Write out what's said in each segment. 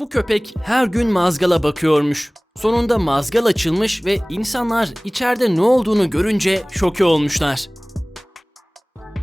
Bu köpek her gün mazgala bakıyormuş. Sonunda mazgal açılmış ve insanlar içeride ne olduğunu görünce şoke olmuşlar.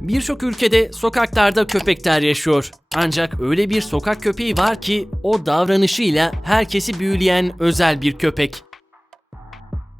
Birçok ülkede sokaklarda köpekler yaşıyor. Ancak öyle bir sokak köpeği var ki o davranışıyla herkesi büyüleyen özel bir köpek.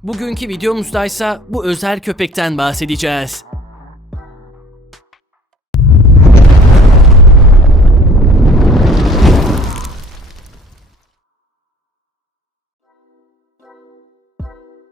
Bugünkü videomuzdaysa bu özel köpekten bahsedeceğiz.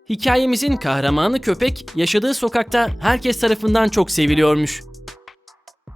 Hikayemizin kahramanı köpek yaşadığı sokakta herkes tarafından çok seviliyormuş.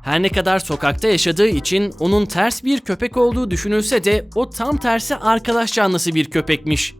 Her ne kadar sokakta yaşadığı için onun ters bir köpek olduğu düşünülse de o tam tersi arkadaş canlısı bir köpekmiş.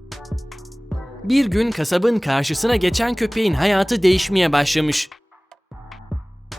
Bir gün kasabın karşısına geçen köpeğin hayatı değişmeye başlamış.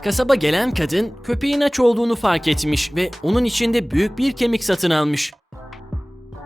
Kasaba gelen kadın köpeğin aç olduğunu fark etmiş ve onun içinde büyük bir kemik satın almış.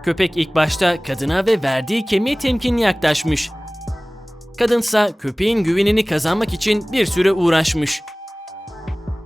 Köpek ilk başta kadına ve verdiği kemiğe temkinli yaklaşmış. Kadınsa köpeğin güvenini kazanmak için bir süre uğraşmış.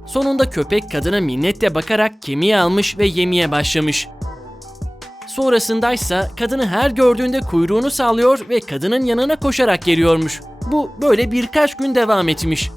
Sonunda köpek kadına minnetle bakarak kemiği almış ve yemeye başlamış. Sonrasındaysa kadını her gördüğünde kuyruğunu sallıyor ve kadının yanına koşarak geliyormuş. Bu böyle birkaç gün devam etmiş.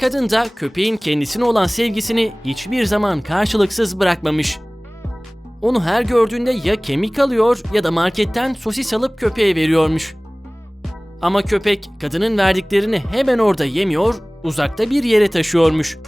Kadın da köpeğin kendisine olan sevgisini hiçbir zaman karşılıksız bırakmamış. Onu her gördüğünde ya kemik alıyor ya da marketten sosis alıp köpeğe veriyormuş. Ama köpek kadının verdiklerini hemen orada yemiyor, uzakta bir yere taşıyormuş.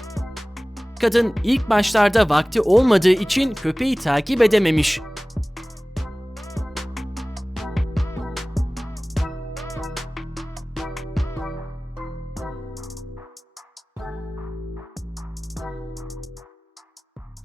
Kadın ilk başlarda vakti olmadığı için köpeği takip edememiş.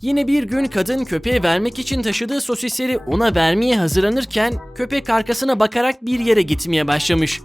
Yine bir gün kadın köpeğe vermek için taşıdığı sosisleri ona vermeye hazırlanırken köpek arkasına bakarak bir yere gitmeye başlamış.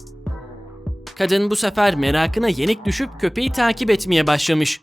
Kadın bu sefer merakına yenik düşüp köpeği takip etmeye başlamış.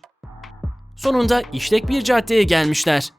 Sonunda işlek bir caddeye gelmişler.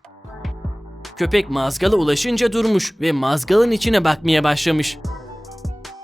Köpek mazgala ulaşınca durmuş ve mazgalın içine bakmaya başlamış.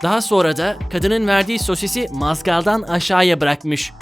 Daha sonra da kadının verdiği sosisi mazgaldan aşağıya bırakmış.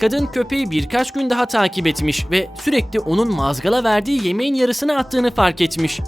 Kadın köpeği birkaç gün daha takip etmiş ve sürekli onun mazgala verdiği yemeğin yarısını attığını fark etmiş.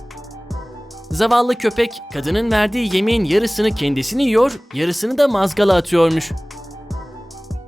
Zavallı köpek kadının verdiği yemeğin yarısını kendisini yiyor, yarısını da mazgala atıyormuş.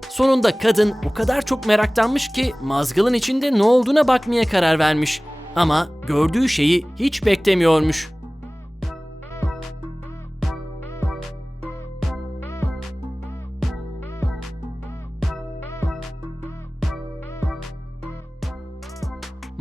Sonunda kadın o kadar çok meraklanmış ki mazgalın içinde ne olduğuna bakmaya karar vermiş. Ama gördüğü şeyi hiç beklemiyormuş.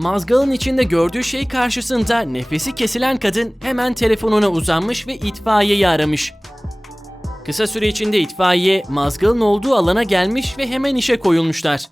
Mazgalın içinde gördüğü şey karşısında nefesi kesilen kadın hemen telefonuna uzanmış ve itfaiyeyi aramış. Kısa süre içinde itfaiye mazgalın olduğu alana gelmiş ve hemen işe koyulmuşlar.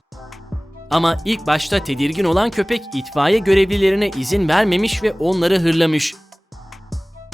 Ama ilk başta tedirgin olan köpek itfaiye görevlilerine izin vermemiş ve onları hırlamış.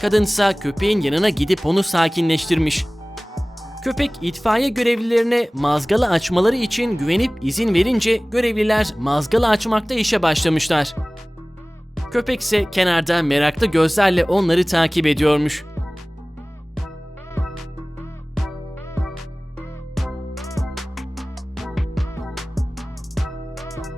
Kadınsa köpeğin yanına gidip onu sakinleştirmiş. Köpek itfaiye görevlilerine mazgalı açmaları için güvenip izin verince görevliler mazgalı açmakta işe başlamışlar. Köpek ise kenarda meraklı gözlerle onları takip ediyormuş.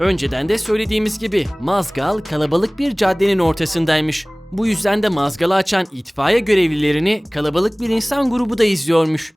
Önceden de söylediğimiz gibi Mazgal kalabalık bir caddenin ortasındaymış. Bu yüzden de mazgalı açan itfaiye görevlilerini kalabalık bir insan grubu da izliyormuş.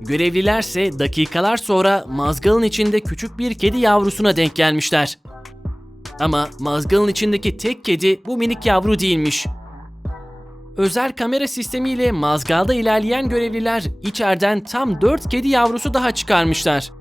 Görevlilerse dakikalar sonra mazgalın içinde küçük bir kedi yavrusuna denk gelmişler. Ama mazgalın içindeki tek kedi bu minik yavru değilmiş. Özel kamera sistemiyle mazgalda ilerleyen görevliler içeriden tam 4 kedi yavrusu daha çıkarmışlar.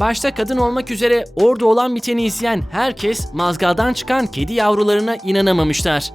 Başta kadın olmak üzere orada olan biteni izleyen herkes mazgaldan çıkan kedi yavrularına inanamamışlar.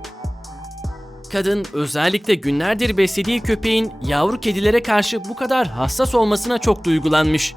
Kadın özellikle günlerdir beslediği köpeğin yavru kedilere karşı bu kadar hassas olmasına çok duygulanmış.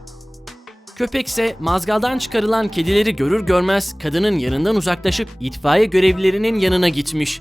Köpek ise mazgaldan çıkarılan kedileri görür görmez kadının yanından uzaklaşıp itfaiye görevlilerinin yanına gitmiş.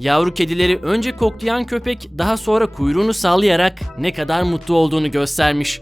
Yavru kedileri önce koklayan köpek daha sonra kuyruğunu sallayarak ne kadar mutlu olduğunu göstermiş.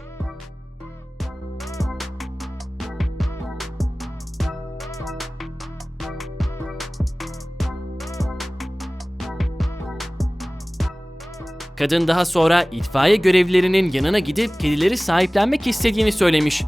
Kadın daha sonra itfaiye görevlilerinin yanına gidip kedileri sahiplenmek istediğini söylemiş.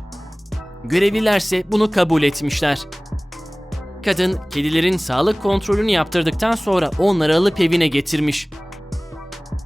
Görevlilerse bunu kabul etmişler. Kadın kedilerin sağlık kontrolünü yaptırdıktan sonra onları alıp evine getirmiş.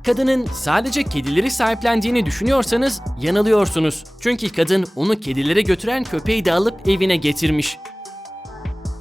Kadının sadece kedileri sahiplendiğini düşünüyorsanız yanılıyorsunuz. Çünkü kadın onu kedilere götüren köpeği de alıp evine getirmiş.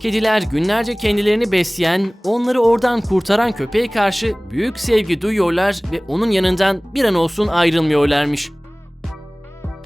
Kediler günlerce kendilerini besleyen, onları oradan kurtaran köpeğe karşı büyük sevgi duyuyorlar ve onun yanından bir an olsun ayrılmıyorlarmış.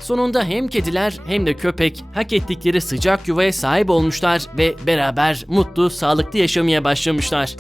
Sonunda hem kediler hem de köpek hak ettikleri sıcak yuvaya sahip olmuşlar ve beraber mutlu, sağlıklı yaşamaya başlamışlar.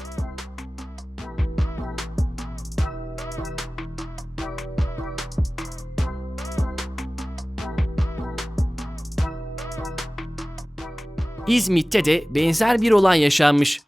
İzmit'te de benzer bir olay yaşanmış.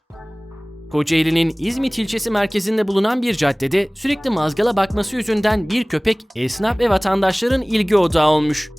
Kocaeli'nin İzmit ilçesi merkezinde bulunan bir caddede sürekli mazgala bakması yüzünden bir köpek esnaf ve vatandaşların ilgi odağı olmuş.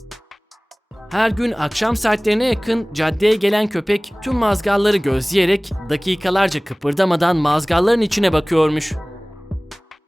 Her gün akşam saatlerine yakın caddeye gelen köpek tüm mazgalları gözleyerek dakikalarca kıpırdamadan mazgalların içine bakıyormuş.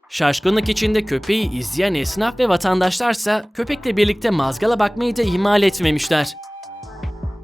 Şaşkınlık içinde köpeği izleyen esnaf ve vatandaşlarsa köpekle birlikte mazgala bakmayı da ihmal etmemişler.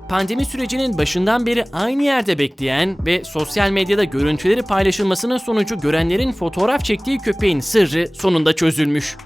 Pandemi sürecinin başından beri aynı yerde bekleyen ve sosyal medyada görüntüleri paylaşılmasının sonucu görenlerin fotoğraf çektiği köpeğin sırrı sonunda çözülmüş.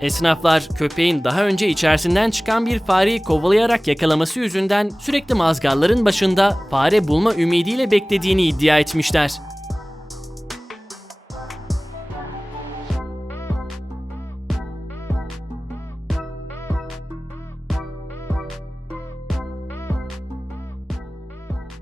Esnaflar köpeğin daha önce içerisinden çıkan bir fareyi kovalayarak yakalaması yüzünden sürekli mazgalların başında fare bulma ümidiyle beklediğini iddia etmişler.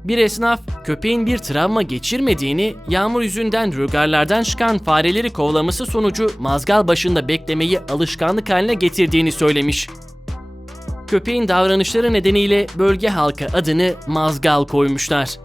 Bir esnaf köpeğin bir travma geçirmediğini, yağmur yüzünden rüzgarlardan çıkan fareleri kovlaması sonucu mazgal başında beklemeyi alışkanlık haline getirdiğini söylemiş. Köpeğin davranışları nedeniyle bölge halkı adını mazgal koymuşlar.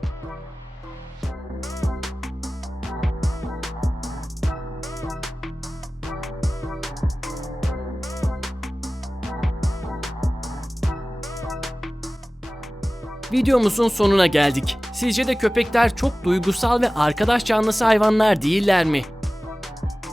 Videomuzun sonuna geldik. Sizce de köpekler çok duygusal ve arkadaş canlısı hayvanlar değiller mi?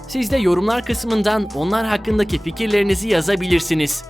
Siz de yorumlar kısmından onlar hakkındaki fikirlerinizi yazabilirsiniz.